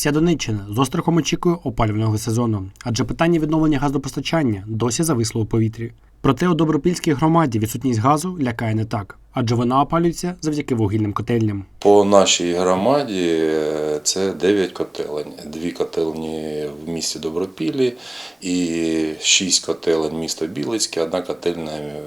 Вся Донеччина з острахом очікує опалювального сезону, адже питання відновлення газопостачання досі зависло у повітрі. Проте у Добропільській громаді відсутність газу лякає не так, адже вона опалюється завдяки вугільним котельням. По нашій громаді е, це 9 котелень. Дві котельні в місті Добропіллі і 6 котелень міста Білицьке, одна котельня е,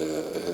е,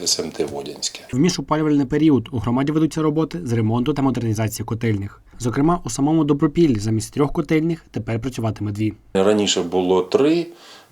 СМТ Водянське. В міжопалювальний період у громаді ведуться роботи з ремонту та модернізації котельних. Зокрема, у самому Добропіллі замість трьох котельних тепер працюватиме дві. Раніше було три,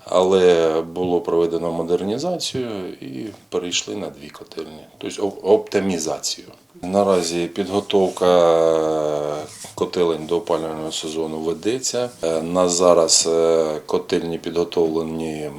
але було проведено модернізацію і перейшли на дві котельні, тобто оптимізацію. Наразі підготовка котелень до опалювального сезону ведеться. Е, На зараз е, котельні підготовлені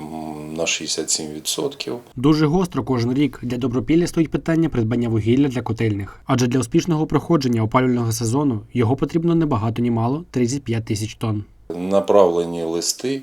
на 67%. Дуже гостро кожен рік для Добропілля стоїть питання придбання вугілля для котельних, адже для успішного проходження опалювального сезону його потрібно не багато ні мало 35 тисяч тонн. Направлені листи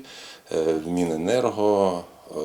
е, в Міненерго, е,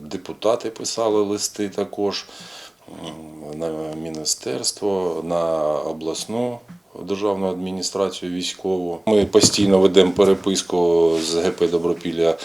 депутати писали листи також на міністерство, на обласну державну адміністрацію військову. Ми постійно ведемо переписку з ГП Добропілля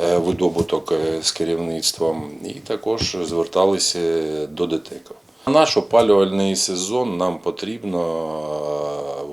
е, видобуток з керівництвом і також зверталися до ДТЕКу. На Наш опалювальний сезон нам потрібно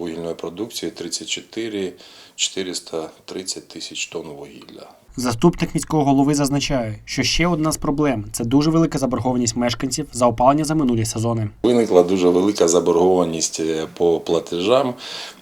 вугільної продукції 34 430 тисяч тонн вугілля. Заступник міського голови зазначає, що ще одна з проблем це дуже велика заборгованість мешканців за опалення за минулі сезони. Виникла дуже велика заборгованість е, по платежам.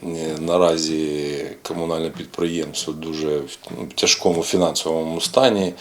Е, Наразі комунальне підприємство дуже в ну, тяжкому фінансовому стані,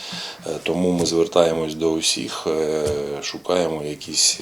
е, тому ми звертаємось до усіх, шукаємо якісь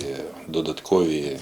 додаткові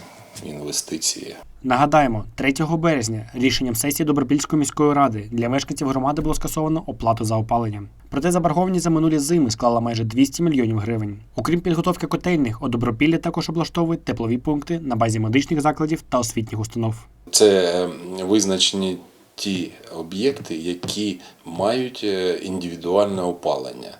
інвестиції. Нагадаємо, 3 березня рішенням сесії Добропільської міської ради для мешканців громади було скасовано оплату за опалення. Проте заборгованість за минулі зими склала майже 200 мільйонів гривень. Окрім підготовки котельних, у Добропіллі також облаштовують теплові пункти на базі медичних закладів та освітніх установ. Це е, визначені ті об'єкти, які мають е, індивідуальне опалення.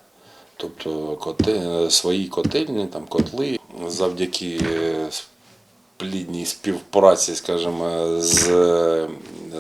Тобто коте- свої котельні, там котли завдяки е, плідній співпраці, скажімо, з е,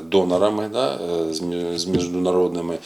донорами, да, е, з міжнародними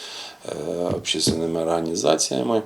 е, общественними організаціями,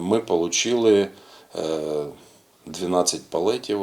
ми отримали 12 палетів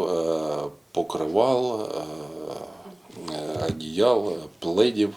покривал, одіял, пледів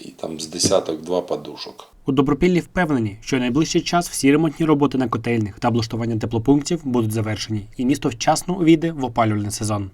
і там з десяток два подушок. У Добропіллі впевнені, що найближчий час всі ремонтні роботи на котельних та облаштування теплопунктів будуть завершені, і місто вчасно увійде в опалювальний сезон.